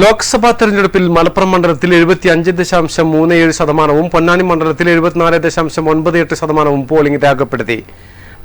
ലോക്സഭാ തെരഞ്ഞെടുപ്പിൽ മലപ്പുറം മണ്ഡലത്തിൽ എഴുപത്തി അഞ്ച് ദശാംശം മൂന്ന് ഏഴ് ശതമാനവും പൊന്നാനി മണ്ഡലത്തിൽ എഴുപത്തിനാല് ദശാംശം ഒൻപത് എട്ട് ശതമാനവും പോളിംഗ് രേഖപ്പെടുത്തി.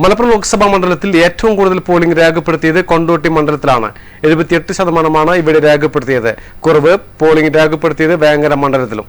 മലപ്പുറം ലോക്സഭാ മണ്ഡലത്തിൽ ഏറ്റവും കൂടുതൽ പോളിംഗ് രേഖപ്പെടുത്തിയത് കൊണ്ടോട്ടി മണ്ഡലത്തിലാണ്. എഴുപത്തിയെട്ട് ശതമാനമാണ് ഇവിടെ രേഖപ്പെടുത്തിയത്. കുറവ് പോളിംഗ് രേഖപ്പെടുത്തിയത് വേങ്ങര മണ്ഡലത്തിലും.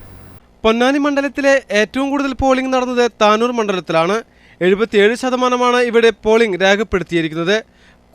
പൊന്നാനി മണ്ഡലത്തിലെ ഏറ്റവും കൂടുതൽ പോളിംഗ് നടന്നത് താനൂർ മണ്ഡലത്തിലാണ്. എഴുപത്തിയേഴ് ശതമാനമാണ് ഇവിടെ പോളിംഗ് രേഖപ്പെടുത്തിയിരിക്കുന്നത്.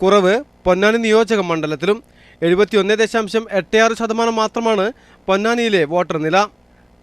കുറവ് പൊന്നാനി നിയോജക മണ്ഡലത്തിലും. എഴുപത്തിയൊന്ന് ദശാംശം എട്ട് ആറ് ശതമാനം മാത്രമാണ് പൊന്നാനിയിലെ വോട്ടർ നില.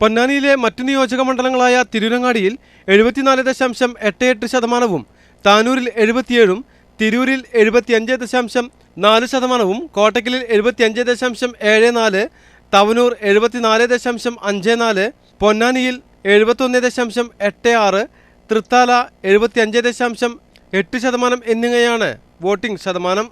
പൊന്നാനിയിലെ മറ്റു നിയോജക മണ്ഡലങ്ങളായ തിരൂരങ്ങാടിയിൽ എഴുപത്തിനാല് ദശാംശം എട്ട് എട്ട് ശതമാനവും താനൂരിൽ എഴുപത്തിയേഴും തിരൂരിൽ എഴുപത്തിയഞ്ച് ദശാംശം നാല് ശതമാനവും കോട്ടക്കലിൽ എഴുപത്തിയഞ്ച് ദശാംശം ഏഴ് നാല് തവനൂർ എഴുപത്തിനാല് ദശാംശം അഞ്ച് നാല് പൊന്നാനിയിൽ എഴുപത്തൊന്ന് ദശാംശം എട്ട് ആറ് തൃത്താല എഴുപത്തിയഞ്ച് ദശാംശം എട്ട് ശതമാനം എന്നിങ്ങനെയാണ് വോട്ടിംഗ് ശതമാനം.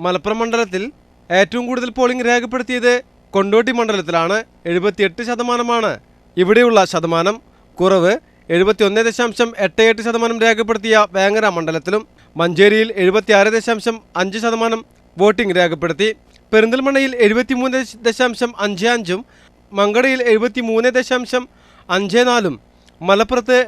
മലപ്പുറം മണ്ഡലത്തിൽ ഏറ്റവും കൂടുതൽ പോളിംഗ് രേഖപ്പെടുത്തിയത് കൊണ്ടോട്ടി മണ്ഡലത്തിലാണ്. എഴുപത്തിയെട്ട് ശതമാനമാണ്. ഇവിടെയുള്ള ശതമാനം കുറവ്. എഴുപത്തിയൊന്ന് ദശാംശം എട്ട് എട്ട് ശതമാനം രേഖപ്പെടുത്തിയ വേങ്ങര മണ്ഡലത്തിലും മഞ്ചേരിയിൽ എഴുപത്തിയാറ് ദശാംശം അഞ്ച് ശതമാനം വോട്ടിംഗ് രേഖപ്പെടുത്തി. പെരിന്തൽമണ്ണയിൽ എഴുപത്തിമൂന്ന് ദശാംശം അഞ്ച് അഞ്ചും മങ്കടയിൽ എഴുപത്തിമൂന്ന് ദശാംശം അഞ്ച് നാലും മലപ്പുറത്ത്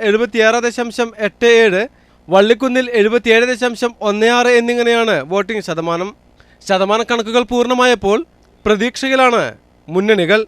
എഴുപത്തിയാറ് ദശാംശം എട്ട് ഏഴ് വള്ളിക്കുന്നിൽ എഴുപത്തിയേഴ് ദശാംശം ഒന്ന് ആറ് എന്നിങ്ങനെയാണ് വോട്ടിംഗ് ശതമാനം. ശതമാന കണക്കുകൾ പൂർണമായപ്പോൾ പ്രതീക്ഷയിലാണ് മുന്നണികൾ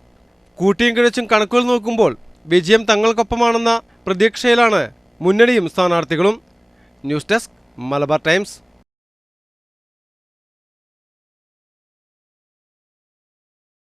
കൂട്ടിയും കിഴച്ചും കണക്കുകൾ നോക്കുമ്പോൾ വിജയം തങ്ങൾക്കൊപ്പമാണെന്ന പ്രതീക്ഷയിലാണ് മുന്നണിയും സ്ഥാനാർത്ഥികളും. News desk Malabar Times.